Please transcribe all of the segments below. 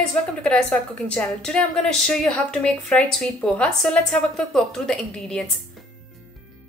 guys, welcome to Kadai Swad Cooking channel. Today I'm gonna show you how to make fried sweet poha. So let's have a quick walk through the ingredients.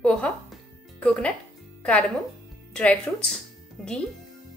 Poha, coconut, cardamom, dry fruits, ghee,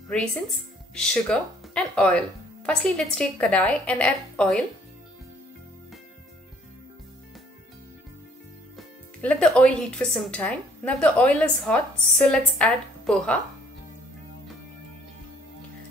raisins, sugar and oil. Firstly, let's take kadai and add oil. Let the oil heat for some time. Now the oil is hot, so let's add poha.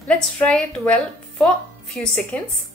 Let's fry it well for a few seconds.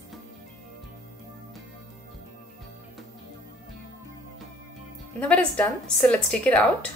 Now it is done, so let's take it out.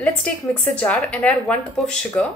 Let's take mixer jar and add 1 cup of sugar.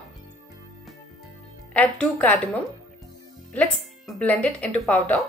Add 2 cardamom. Let's blend it into powder.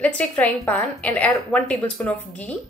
Let's take frying pan and add 1 tablespoon of ghee.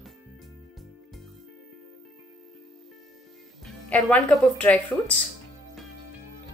Add 1 cup of dry fruits.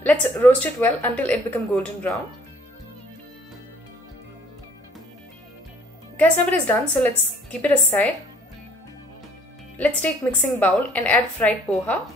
Let's roast it well until it become golden brown. Guys, now it is done, so let's keep it aside. Let's take mixing bowl and add fried poha.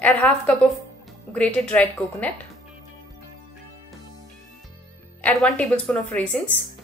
Add half cup of grated dried coconut. Add 1 tablespoon of raisins.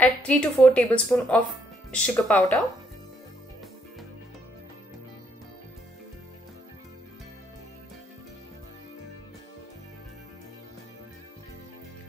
Add 3 to 4 tablespoon of sugar powder.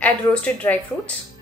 Add roasted dry fruits.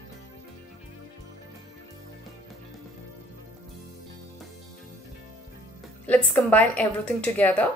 Let's combine everything together.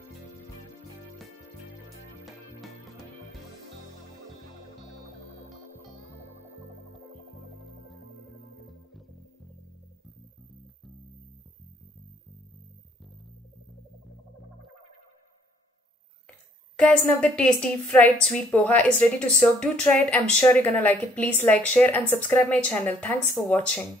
Guys, now the tasty fried sweet poha is ready to serve. Do try it. I'm sure you're gonna like it. Please like, share and subscribe my channel. Thanks for watching.